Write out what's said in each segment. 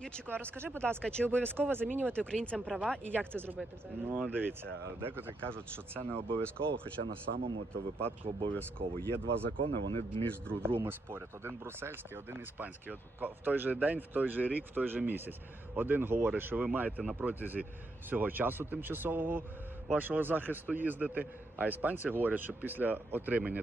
Юрчико, а розкажи, будь ласка, чи обов'язково замінювати українцям права і як це зробити взагалі? Ну, дивіться, декотрі кажуть, що це не обов'язково, хоча на самому то випадку обов'язково. Є два закони, вони між друг другом спорять. Один брусельський, один іспанський. От в той же день, в той же рік, в той же місяць. Один говорить, що ви маєте на протязі всього часу тимчасового вашого захисту їздити. А іспанці говорять, що після отримання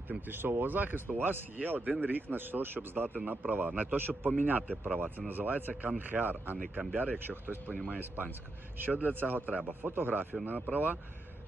тимчасового захисту у вас є один рік на те, щоб здати на права, на те, щоб поміняти права. Це називається канхеар, а не камбяр, якщо хтось розуміє іспанську. Що для цього треба? Фотографію на права,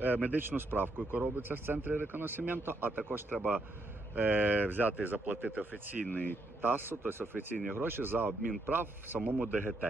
е, медичну справку, яка робиться в центрі реконосименту, а також треба взяти і заплатити офіційний ТАСу, тобто офіційні гроші за обмін прав в самому ДГТ.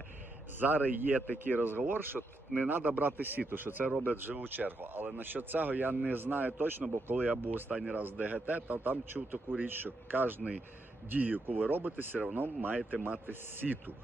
Зараз є такий розговор, що не треба брати сіту, що це роблять в живу чергу. Але насчет цього я не знаю точно, бо коли я був останній раз в ДГТ, то там чув таку річ, що кожну дію, яку ви робите, все одно маєте мати сіту.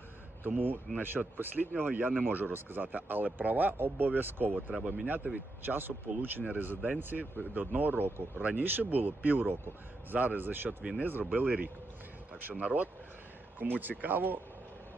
Тому насчет посліднього я не можу розказати, але права обов'язково треба міняти від часу получення резиденції до одного року. Раніше було півроку. Зараз за счет війни зробили рік. Так що народ, кому цікаво,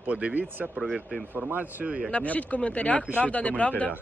подивіться, провірте інформацію. Як Напишіть в коментарях, напишіть правда, неправда.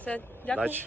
Все, дякую. Удачі.